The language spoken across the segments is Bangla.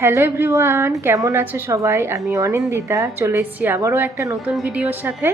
হ্যালো এভরিওয়ান, কেমন আছে সবাই? আমি অনিন্দিতা, চলে এসেছি আবারও একটা নতুন ভিডিওর সাথে।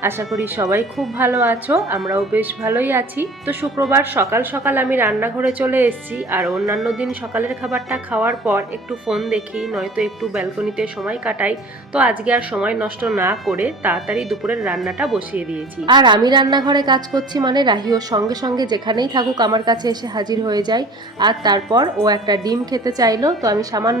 আশা করি সবাই খুব ভালো আছো, আমরাও বেশ ভালোই আছি। তো শুক্রবার সকাল সকাল আমি রান্নাঘরে চলে এসেছি, আর অন্যান্য দিন সকালের খাবারটা খাওয়ার পর একটু ফোন দেখি, নয়তো একটু ব্যালকনিতে সময় কাটাই। তো আজকে আর সময় নষ্ট না করে তাড়াতাড়ি দুপুরের রান্নাটা বসিয়ে দিয়েছি। আর আমি রান্নাঘরে কাজ করছি মানে রাহিও সঙ্গে সঙ্গে যেখানেই থাকুক আমার কাছে এসে হাজির হয়ে যায়। আর তারপর ও একটা ডিম খেতে চাইলো, তো আমি সামান্য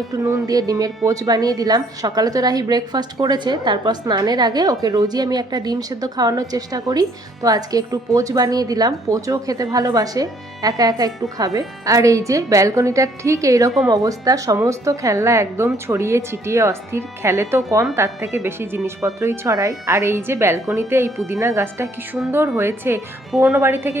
একটু নুন দিয়ে ডিমের পোচ বানিয়ে দিলাম। সকালে তো রাহি ব্রেকফাস্ট করেছে, তারপর স্নানের আগে ওকে রোজই আমি একটা ডিম সেদ্ধ খাওয়ানোর চেষ্টা করি। তো আজকে একটু পোচ বানিয়ে দিলাম, পোচও খেতে ভালোবাসে, একা একা একটু খাবে। আর এই যে ব্যালকনিটার ঠিক এই রকম অবস্থা, সমস্ত খেলনা একদম ছড়িয়ে ছিটিয়ে অস্থির, খেলে তো কম, তার থেকে বেশি জিনিসপত্রই ছড়াই। আর এই যে ব্যালকনিতে এই পুদিনা গাছটা কি সুন্দর হয়েছে, পুরোনো বাড়ি থেকে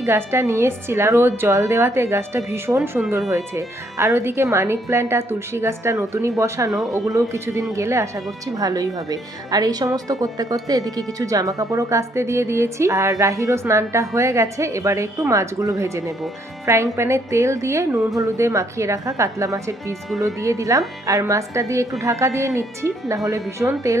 গাছটা নিয়ে এসেছিলাম। রোজ জল দেওয়াতে গাছটা ভীষণ সুন্দর হয়েছে। আর ওদিকে মানিক প্ল্যান্ট আর তুলসী গাছটা নতুনই বসানো, ওগুলোও কিছুদিন গেলে আশা করছি ভালোই হবে। আর এই সমস্ত করতে করতে এদিকে কিছু জামা কাপড়ও কাচতে দিয়ে দিয়েছি। আর রাহিরও স্নানটা হয়ে গেছে, এবারে একটু মাছগুলো ভেজে নেব। ফ্রাইং প্যানে তেল দিয়ে নুন হলুদে মাখিয়ে রাখা কাতলা মাছের পিসগুলো দিয়ে দিলাম। আর মাছটা দিয়ে একটু ঢাকা দিয়ে নিচ্ছি না হলে ভীষণ তেল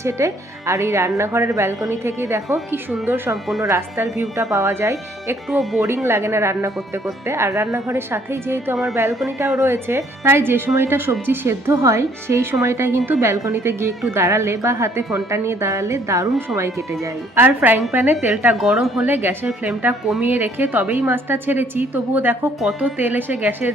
ছেটে। আর এই রান্নাঘরের ব্যালকনি থেকে দেখো কি সুন্দর সম্পূর্ণ রাস্তার ভিউটা পাওয়া যায়। একটুও বোরিং লাগে না রান্না করতে করতে। আর রান্নাঘরের সাথেই যেহেতু আমার ব্যালকনিটাও রয়েছে, তাই যে সময়টা সবজি সেদ্ধ হয়, সেই সময়টা কিন্তু ব্যালকনিতে গিয়ে একটু দাঁড়ালে বা হাতে ফোনটা নিয়ে দাঁড়ালে দারুণ সময় কেটে যায়। আর ফ্রাইং প্যানে তেলটা গরম হলে গ্যাসের ফ্লেমটা কমিয়ে রেখে তবেই মাছটা ছেড়েছি। তবুও দেখো কত তেল এসে গ্যাসের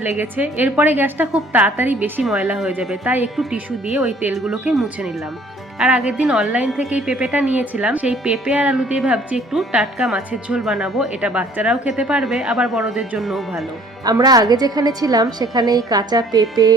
লেগেছে। এরপরে গ্যাসটা খুব তাড়াতাড়ি বেশি ময়লা হয়ে যাবে, তাই একটু টিস্যু দিয়ে ওই তেলগুলোকে মুছে নিলাম। আর আগের দিন অনলাইন থেকে এই পেঁপেটা নিয়েছিলাম। সেই পেঁপে আর আলু দিয়ে ভাবছি একটু টাটকা মাছের ঝোল বানাবো, এটা বাচ্চারাও খেতে পারবে, আবার বড়দের জন্যও ভালো। আমরা আগে যেখানে ছিলাম, সেখানে এই কাঁচা পেঁপে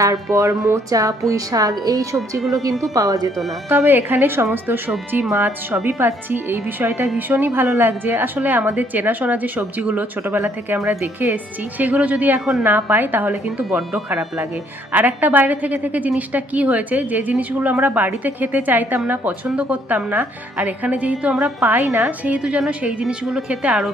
তারপর মোচা পুঁই শাক এই সবজিগুলো কিন্তু পাওয়া যেত না। তবে এখানে সমস্ত সবজি, মাছ সবই পাচ্ছি। এই বিষয়টা ভীষণই ভালো লাগছে। আসলে আমাদের চেনাশোনা যে সবজিগুলো ছোটবেলা থেকে আমরা দেখে এসেছি, সেগুলো যদি এখন না পাই, তাহলে কিন্তু বড্ড খারাপ লাগে। আর একটা বাইরে থেকে থেকে জিনিসটা কি হয়েছে, যে জিনিসগুলো আমরা বাড়িতে খেতে চাইতাম না, পছন্দ করতাম না, আর এখানে যেহেতু আমরা পাই না, সেহেতু যেন সেই জিনিসগুলো খেতে আরও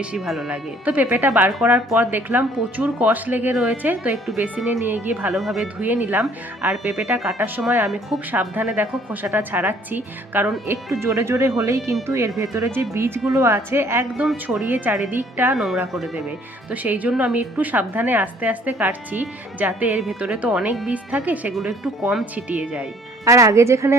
বেশি ভালো লাগে। তো পেঁপেটা বার করার পর দেখলাম প্রচুর কষ লেগে রয়েছে, তো একটু বেসিনে নিয়ে গিয়ে ভালোভাবে ধুয়ে নিলাম। আর পেঁপেটা কাটার সময় আমি খুব সাবধানে দেখো খোসাটা ছাড়াচ্ছি। কারণ একটু জোরে জোরে হলেই কিন্তু এর ভেতরে যে বীজগুলো আছে একদম ছড়িয়ে চারিদিকটা নোংরা করে দেবে। তো সেই জন্য আমি একটু সাবধানে আস্তে আস্তে কাটছি যাতে এর ভেতরে তো অনেক বীজ থাকে সেগুলো একটু কম ছিটিয়ে যায়। আর আগে যেখানে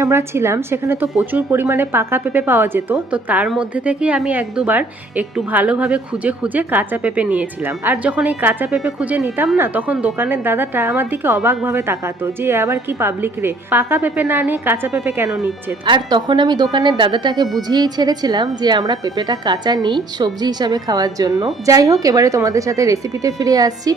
আমরা ছিলাম, সেখানে তো প্রচুর পরিমাণে পাকা পেঁপে পাওয়া যেত, তো তার মধ্যে থেকেই আমি এক দুবার একটু ভালোভাবে খুঁজে খুঁজে কাঁচা পেঁপে নিয়েছিলাম। আর যখন এই কাঁচা পেঁপে খুঁজে নিতাম না, তখন দোকানের দাদাটা আমার দিকে অবাকভাবে তাকাতো যে আবার কি পাবলিক রে? পাকা পেঁপে না নিয়ে কাঁচা পেঁপে কেন নিচ্ছে? আর তখন আমি দোকানের দাদাটাকে বুঝিয়েই ছেড়েছিলাম যে, আমরা পেঁপেটা কাঁচা নিই সবজি হিসাবে খাওয়ার জন্য। যাই হোক, এবারে তোমাদের সাথে রেসিপিতে ফিরে আসছি।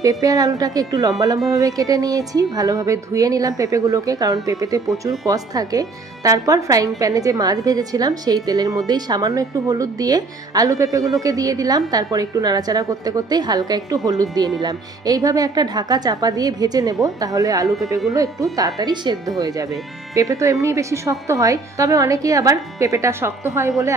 পেঁপে আর আলুটাকে একটু লম্বা লম্বাভাবে কেটে নিয়েছি। ভালোভাবে ধুয়ে নিলাম পেঁপেগুলোকে, কারণ পেঁপেতে প্রচুর কষ থাকে। তারপর ফ্রাইং প্যানে যে মাছ ভেজেছিলাম, সেই তেলের মধ্যেই সামান্য একটু হলুদ দিয়ে আলু পেঁপেগুলোকে দিয়ে দিলাম। তারপর একটু নাড়াচাড়া করতে করতেই হালকা একটু হলুদ দিয়ে নিলাম। এইভাবে একটা ঢাকা চাপা দিয়ে ভেজে নেব, তাহলে আলু পেঁপেগুলো একটু তাড়াতাড়ি সেদ্ধ হয়ে যাবে। পেঁপে তো এমনি বেশি শক্ত হয়, তবে অনেকেই আবার পেঁপেটা শক্ত হয় বলে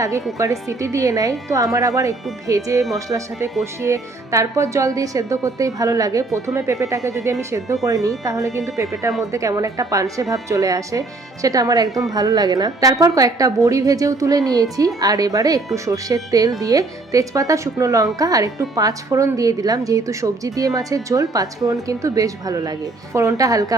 আগে কুকারে সিটি দিয়ে নেয়। তো আমার আবার একটু ভেজে মশলার সাথে কষিয়ে তারপর জল দিয়ে সেদ্ধ করতেই ভালো লাগে। প্রথমে পেঁপেটাকে যদি আমি সেদ্ধ করে নিই, তাহলে কিন্তু পেঁপেটার মধ্যে কেমন একটা পানসে ভাব চলে আসে, সেটা আমার একদম ভালো লাগে না। তারপর কয়েকটা বড়ি ভেজেও তুলে নিয়েছি, আর এবারে একটু সর্ষের তেল দিয়ে তেজপাতা, শুকনো লঙ্কা আর একটু পাঁচ ফোড়ন দিয়ে দিলাম। যেহেতু সবজি দিয়ে মাছের ঝোল, পাঁচ ফোড়ন কিন্তু বেশ ভালো লাগে। ফোড়নটা হালকা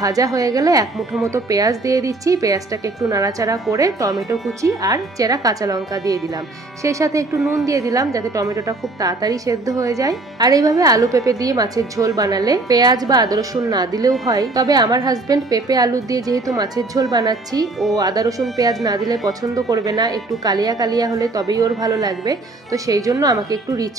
ভাজা হয়ে গেলে এক মুঠো মতো পেঁয়াজ দিয়ে দিচ্ছি, পেঁয়াজটাকে একটু নাড়াচাড়া করে টমেটো কুচি আর চেরা কাঁচা লঙ্কা দিয়ে দিলাম। সেই সাথে একটু নুন দিয়ে দিলাম যাতে টমেটোটা খুব তাড়াতাড়ি সেদ্ধ হয়ে যায়। আর এইভাবে আলু পেঁপে দিয়ে মাছের ঝোল বানালে পেঁয়াজ বা আদা রসুন না দিলেও হয়। তবে আমার হাজবেন্ড পেঁপে আলু দিয়ে যেহেতু মাছের ঝোল বানাচ্ছি, ও আদা রসুন পেঁয়াজ না দিলে পছন্দ করবে না। একটু কালিয়া কালিয়া হলে তবেই ওর ভালো লাগবে। তো সেই জন্য আমাকে একটু রিচ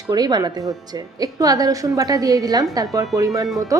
করেই বানাতে হচ্ছে। একটু আদা রসুন বাটা দিয়ে দিলাম, তারপর পরিমাণ মতো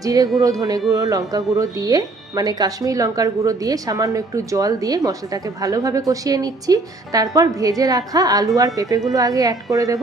জিরে গুঁড়ো, ধনে গুঁড়ো, লঙ্কা গুঁড়ো দিয়ে মানে কাশ্মীর লঙ্কার গুঁড়ো দিয়ে সামান্য একটু জল দিয়ে মশলাটাকে ভালোভাবে কষিয়ে নিচ্ছি। তারপর ভেজে রাখা আলু আর পেঁপেগুলো আগে অ্যাড করে দেব।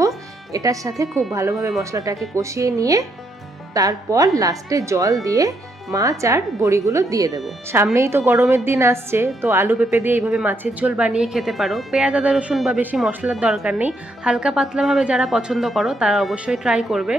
এটার সাথে খুব ভালোভাবে মশলাটাকে কষিয়ে নিয়ে, তারপর লাস্টে জল দিয়ে মাছ আর বড়িগুলো দিয়ে দেবো। সামনেই তো গরমের দিন আসছে, তো আলু পেঁপে দিয়ে এইভাবে মাছের ঝোল বানিয়ে খেতে পারো। পেঁয়াজ, আদা, রসুন বা বেশি মশলার দরকার নেই। হালকা পাতলাভাবে যারা পছন্দ করো, তারা অবশ্যই ট্রাই করবে।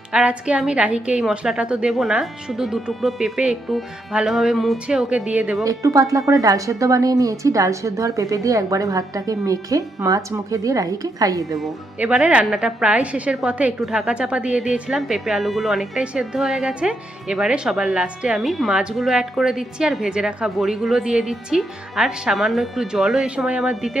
আর আজকে আমি রাহিকে এই মশলাটা তো দেবো না, শুধু দু টুকরো পেঁপে একটু ভালোভাবে মুছে ওকে দিয়ে দেবো। একটু পাতলা করে ডাল সেদ্ধ বানিয়ে নিয়েছি। ডাল সেদ্ধ আর পেঁপে দিয়ে একবারে ভাতটাকে মেখে মাছ মুখে দিয়ে রাহিকে খাইয়ে দেবো। এবারে রান্নাটা প্রায় শেষের পথে একটু ঢাকা চাপা দিয়ে দিয়েছিলাম। পেঁপে, আলুগুলো অনেকটাই সেদ্ধ হয়ে গেছে। এবারে সবার লাস্টে আমি মাছগুলো অ্যাড করে দিচ্ছি আর ভেজে রাখা বড়িগুলো দিয়ে দিচ্ছি। আর সামান্য একটু জলও এই সময় আমার দিতে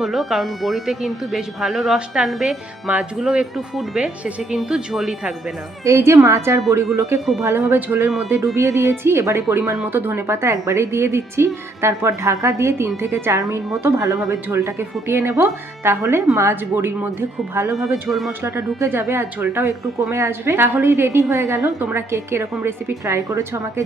হলো, কারণ বড়িতে কিন্তু বেশ ভালো রস টানবে, মাছগুলোও একটু ফুটবে, শেষে কিন্তু ঝোলই থাকবে না। এই যে মাছ আর বড়িগুলোকে খুব ভালোভাবে ঝোলের মধ্যে ডুবিয়ে দিয়েছি, এবারে পরিমাণ মতো ধনেপাতা একবারেই দিয়ে দিচ্ছি। তারপর ঢাকা দিয়ে তিন থেকে চার মিনিট মতো ভালোভাবে ঝোলটাকে ফুটিয়ে নেব, তাহলে মাছ বড়ির মধ্যে খুব ভালোভাবে ঝোল মশলাটা ঢুকে যাবে আর ঝোলটাও একটু কমে আসবে। তাহলেই রেডি হয়ে গেল। তোমরা কেক এরকম রেসিপি ট্রাই করেছ আমাকে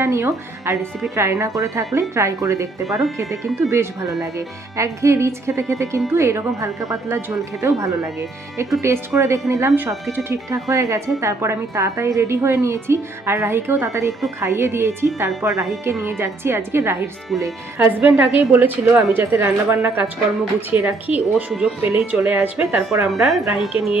জানিও আর রেসিপি ট্রাই না করে থাকলে ট্রাই করে দেখতে পারো, খেতে কিন্তু বেশ ভালো লাগে। একঘেয়ে রিচ খেতে খেতে কিন্তু এরকম হালকা পাতলা ঝোল খেতেও ভালো লাগে। একটু টেস্ট করে দেখে নিলাম সব কিছু ঠিকঠাক হয়ে গেছে। তারপর আমি তাড়াতাড়ি রেডি হয়ে নিয়েছি। আর রাহিকেও তাড়াতাড়ি একটু খাইয়ে দিয়েছি। তারপর রাহিকে নিয়ে যাচ্ছি আজকে রাহির স্কুলে হাজব্যান্ড আগেই বলেছিল, আমি যাতে রান্নাবান্না কাজকর্ম গুছিয়ে রাখি, ও সুযোগ পেলেই চলে আসবে। তারপর আমরা রাহিকে নিয়ে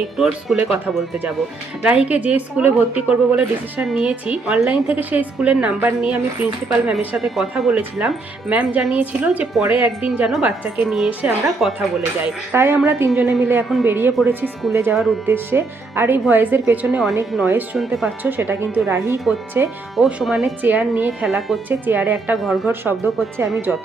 একটু ওর স্কুলে কথা বলতে যাব। রাহিকে যে স্কুলে ভর্তি করব বলে ডিসিশন নিয়েছি অনলাইন থেকে সেই স্কুলের নাম্বার নিয়ে আমি প্রিন্সিপাল ম্যামের সাথে কথা বলেছিলাম। ম্যাম জানিয়েছিল যে পরে একদিন যেন বাচ্চাকে নিয়ে এসে আমরা কথা বলে যাই। তাই আমরা তিনজনে মিলে এখন বেরিয়ে পড়েছি স্কুলে যাওয়ার উদ্দেশ্যে। আর এই ভয়েসের পেছনে অনেক নয়েজ শুনতে পাচ্ছ, সেটা কিন্তু রাহি করছে। ও সমানে চেয়ার নিয়ে খেলা করছে। চেয়ারে একটা ঘর ঘর শব্দ করছে। আমি যত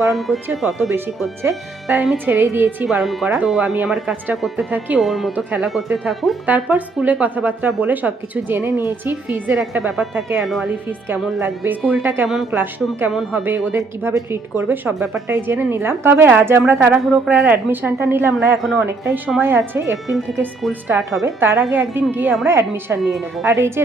বারণ করছি তত বেশি করছে। তাই আমি ছেড়েই দিয়েছি বারণ করা। তো আমি আমার কাজটা করতে থাকি, ওর মতো খেলা করতে থাকুক। তারপর স্কুলে কথাবার্তা বলে সবকিছু জেনে নিয়েছি। ফিজের একটা ব্যাপার থাকে অ্যানুয়ালি ফিজ কেমন লাগবে? স্কুলটা কেমন ক্লাসরুম কেমন হবে, ওদের কীভাবে ট্রিট করবে, সব ব্যাপারটাই জেনে নিলাম। তবে আজ আমরা তাড়াহুড়ো করে আর অ্যাডমিশনটা নিলাম না, এখনও অনেকটাই সময় আছে এপ্রিল থেকে স্কুল স্টার্ট হবে, তার আগে একদিন গিয়ে আমরা অ্যাডমিশন নিয়ে নেব। আর এই যে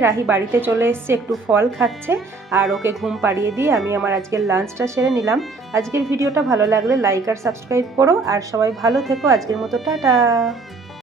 রাহি বাড়িতে চলে এসছে, একটু ফল খাচ্ছে, আর ওকে ঘুম পাড়িয়ে দিয়ে আমি আমার আজকের লাঞ্চটা সেরে নিলাম। আজকের ভিডিওটা ভালো লাগলে লাইক আর সাবস্ক্রাইব করো, আর সবাই ভালো থেকো, আজকের মতো টাটা।